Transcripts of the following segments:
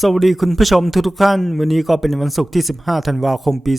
สวัสดีคุณผู้ชมทุกทุกๆท่าน วันนี้ก็เป็นวันศุกร์ที่ 15 ธันวาคมปี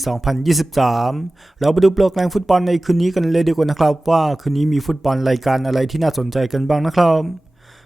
2023 เราไปดูโปรแกรมฟุตบอลในคืนนี้กันเลยดีกว่านะครับ ว่าคืนนี้มีฟุตบอลรายการอะไรที่น่าสนใจกันบ้างนะครับ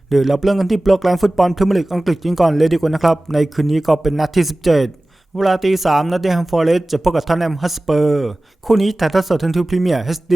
เดี๋ยวเราเริ่มกันที่โปรแกรมฟุตบอลพรีเมียร์ลีกอังกฤษกันก่อนเลยดีกว่านะครับ ในคืนนี้ก็เป็นนัดที่ 17 เวลาตีสามนัดเดแฮมฟอร์เรสจะพบกับทอนแนมฮัสเปอร์คู่นี้ถ่ายทอดสดทันทีพรีเมียร์ HD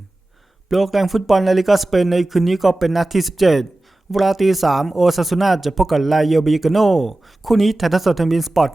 1 โปรแกรมฟุตบอลในลีกาสเปนในคืนนี้ก็เป็นนัดที่ 17 เวลาตีสามโอซาซูนาจะพบกับไลายเยลบิกาโนคู่นี้ถ่ายทอดสดทางบินสปอร์ต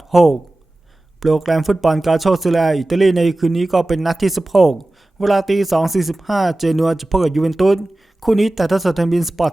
6โปรแกรมฟุตบอลกาโชซิลาอิตาลีในคืนนี้ก็เป็นนัดที่ 16 เวลาตีสองสี่สิบห้าเจนัวจะพบกับยูเวนตุสคู่นี้ถ่ายทอดสดทางบินสปอร์ต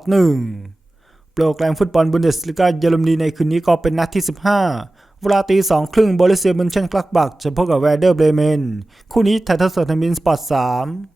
1โปรแกรมฟุตบอลบุนเดสลิกาเยอรมนีในคืนนี้ก็เป็นนัดที่ 15 เวลาตีสองครึ่งบริเซียมุนเชนกลักบักจะพบกับแวร์เดอร์เบรเมน คู่นี้ถ่ายทอดสดทางบินสปอร์ต3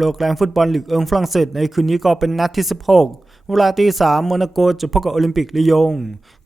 โปรแกรมฟุตบอลลีกเอิงฝรั่งเศสในคืนนี้ก็เป็นนัดที่ 16 เวลาตีสามโมนาโกจะพบกับโอลิมปิกลียง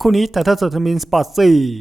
คู่นี้ถ่ายทอดสดทางบินสปอร์ต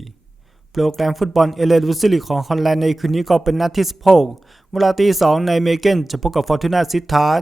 4โปรแกรมฟุตบอลเอเลดูซิลิกของฮอลแลนด์ในคืนนี้ก็เป็นนัดที่ 16 เวลาตีสองในเมเกนจะพบกับฟอร์ตูนาซิตาร์ด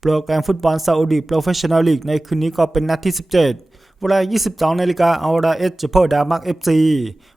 โปรแกรมฟุตบอลซาอุดีโปรเฟชชั่นอลลีกในคืนนี้ก็เป็นนัดที่ 17เวลา 22 นาฬิกาอัลราเอสจะพบดามักเอฟซี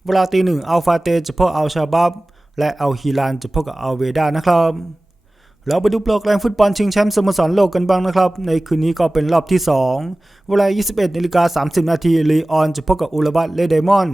เวลาตีหนึ่งอัลฟาเตจะพบอัลชาบับ และอัลฮิลานจะพบกับอัลเวดานะครับ เราไปดูโปรแกรมฟุตบอลชิงแชมป์สโมสรโลกกันบ้างนะครับ ในคืนนี้ก็เป็นรอบที่ 2 เวลา 21นาฬิกา30 นาทีลีออนจะพบกับอุลบัตเลเดมอน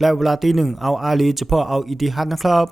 และเวลาตีหนึ่งเอาอาลีจะพบเอาอิติฮัดนะครับ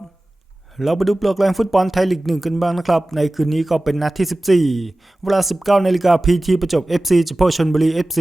เราไปดูโปรแกรมฟุตบอลไทยลีกหนึ่งกันบ้างนะครับ ในคืนนี้ก็เป็นนัดที่ 14 เวลา 19นาฬิกาพีทีประจบ FC จะพบชนบุรี FC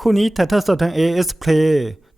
คู่นี้ถ่ายทอดสดทาง AS Play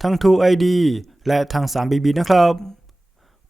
ทั้ง True ID และทาง 3BB นะครับ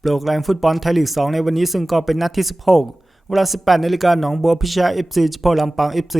โปรแกรมฟุตบอลไทยลีก 2 ในวันนี้ซึ่งก็เป็นนัดที่ 16 เวลา 18นาฬิกาหนองบัวพิชยา FC จะพบลำปาง FC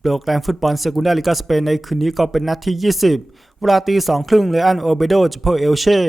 โปรแกรมฟุตบอลเซกุนดาลิกาสเปนในคืนนี้ก็เป็นนัดที่ 20 เวลาตีสองครึ่งเลอันโอเบโดจะพบเอลเช่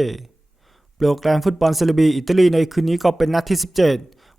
โปรแกรมฟุตบอลเซเรบีอิตาลีในคืนนี้ก็เป็นนัดที่ 17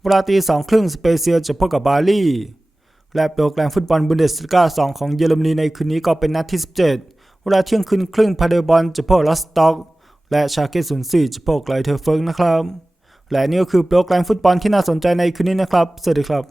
เวลาตีสองครึ่งสเปเซียจะพบกับบาลีและโปรแกรมฟุตบอลบุนเดสลิก้า2ของเยอรมนีในคืนนี้ก็เป็นนัดที่ 17 เวลาเที่ยงคืนครึ่งพาเดอร์บอลจะพบลอสต็อกและชาเกต04จะพบไกลเทอร์เฟิร์กนะครับ และนี่ก็คือโปรแกรมฟุตบอลที่น่าสนใจในคืนนี้นะครับ สวัสดีครับ